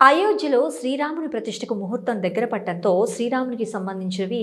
అయోధ్యలో శ్రీరాముని ప్రతిష్టకు ముహూర్తం దగ్గర పట్టడంతో శ్రీరామునికి సంబంధించినవి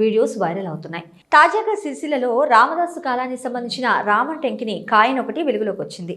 వీడియోస్ వైరల్ అవుతున్నాయి. తాజాగా సిరిసిల్లలో రామదాసు కాలానికి సంబంధించిన రామ టెంకిని కాయిన్ ఒకటి వెలుగులోకి వచ్చింది.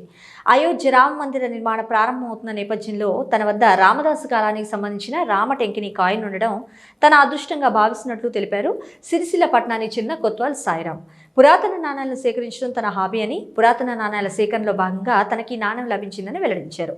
అయోధ్య రామ మందిర నిర్మాణ ప్రారంభమవుతున్న నేపథ్యంలో తన వద్ద రామదాసు కాలానికి సంబంధించిన రామ టెంకిని కాయిన్ ఉండడం తన అదృష్టంగా భావిస్తున్నట్లు తెలిపారు సిరిసిల్ల పట్టణానికి చెందిన కొత్వాల్ సాయిరాం పురాతన నాణాలను సేకరించడం తన హాబీ అని పురాతన నాణాల సేకరణలో భాగంగా తనకి ఈ నాణ్యం లభించిందని వెల్లడించారు.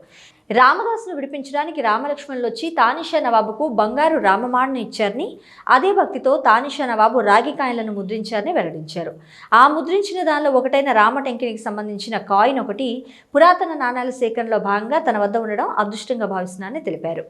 రామదాసును విడిపించడానికి రామలక్ష్మణులు వచ్చి తానిషా నవాబుకు బంగారు రామమాణను ఇచ్చారని అదే భక్తితో తానిషా నవాబు రాగి కాయలను ముద్రించారని వెల్లడించారు. ఆ ముద్రించిన దానిలో ఒకటైన రామటెంకినికి సంబంధించిన కాయిన్ ఒకటి పురాతన నాణాల సేకరణలో భాగంగా తన వద్ద ఉండడం అదృష్టంగా భావిస్తున్నానని తెలిపారు.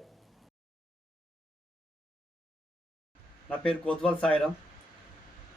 నా పేరు కోత్వాల్ సాయిరామ్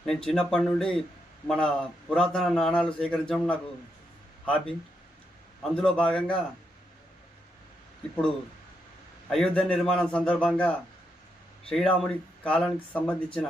నేను చిన్నప్పటి నుండి మన పురాతన నాణాలు సేకరించడం నాకు హాబీ. అందులో భాగంగా ఇప్పుడు అయోధ్య నిర్మాణం సందర్భంగా శ్రీరాముడి కాలానికి సంబంధించిన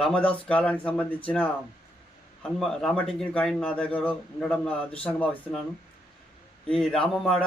రామదాసు కాలానికి సంబంధించిన హనుమ రామటింకిని కాయిన్ నా దగ్గర ఉండడం నా అదృష్టంగా భావిస్తున్నాను. ఈ రామమాడ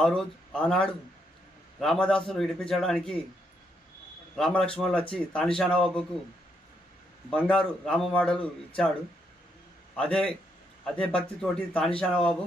ఆ రోజు ఆనాడు రామదాసును విడిపించడానికి రామలక్ష్మణులు వచ్చి తానిషా నవాబుకు బంగారు రామమాడలు ఇచ్చాడు. అదే అదే భక్తితోటి తానిషా నవాబు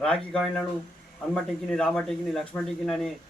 రాగి కాయిన్లను హనుమటింకిని రామటింకిని లక్ష్మణటింకిని అనే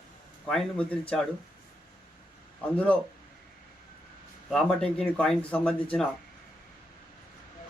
కాయిన్లు ముద్రించాడు. అందులో రామటెంకిని కాయిన్కి సంబంధించిన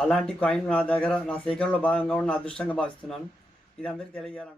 అలాంటి కాయిన్ నా దగ్గర నా సేకరణలో భాగంగా ఉన్న అదృష్టంగా భావిస్తున్నాను. ఇది అందరికీ తెలియజేయాలని